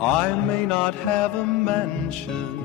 I may not have a mansion.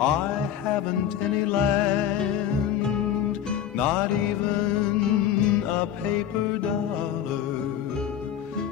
I haven't any land, not even a paper dollar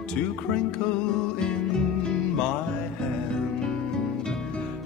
to crinkle in my hand.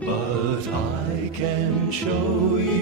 But I can show you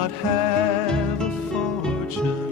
not have a fortune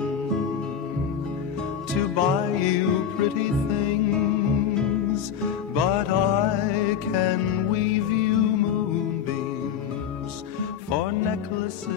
to buy you pretty things, but I can weave you moonbeams for necklaces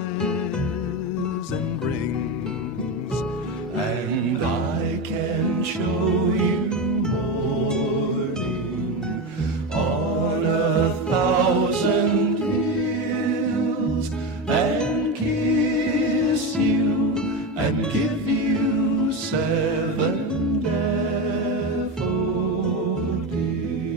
and rings, and I can show you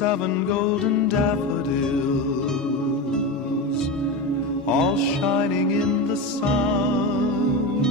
seven golden daffodils, all shining in the sun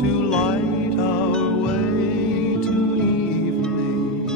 to light our way to evening.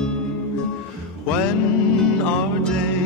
When our day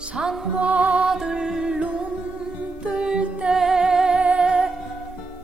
산과들 눈 뜰 때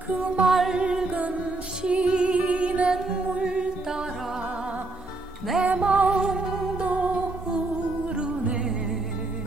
그 맑은 시냇 물 따라 내 마음도 흐르네.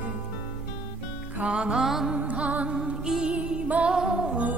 가난한 이 마음을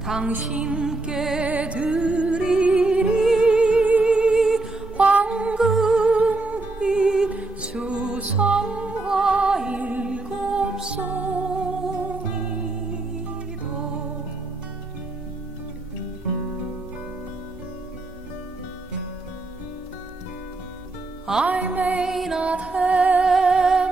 당신께 드리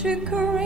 crinkle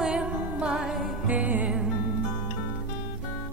in my hand.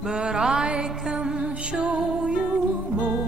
But I can show you morning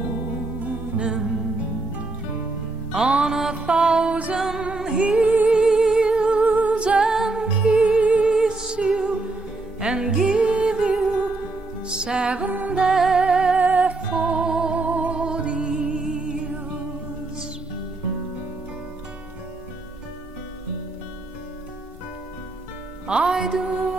on a thousand hills and kiss you and give you seven daffodils.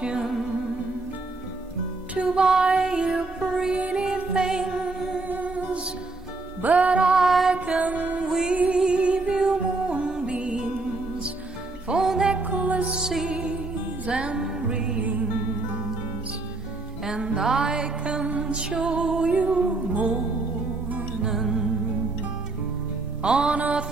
Fortune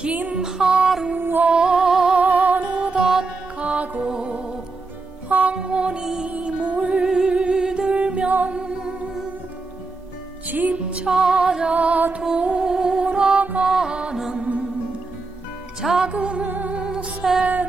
긴 하루 어느덧 가고 황혼이 물들면 집 찾아 돌아가는 작은 새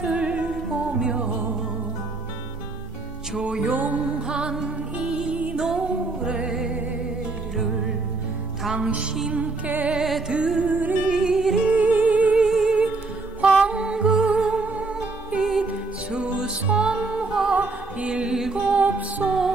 조용한 이 노래를 당신께 드리리. 황금빛 수선화 일곱 송이도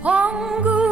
황금빛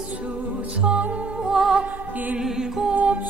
수선화 일곱